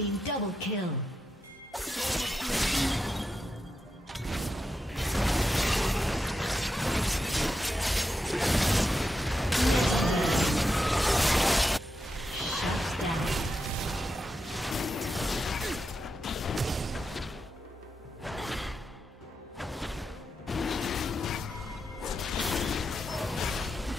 team double kill.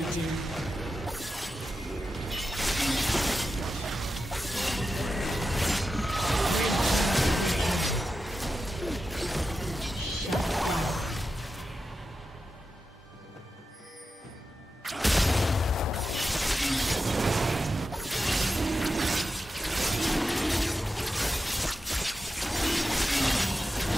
Dominating.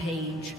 Rampage.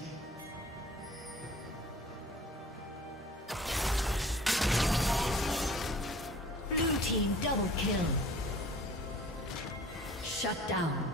Blue team double kill. Shut down.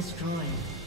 Destroyed.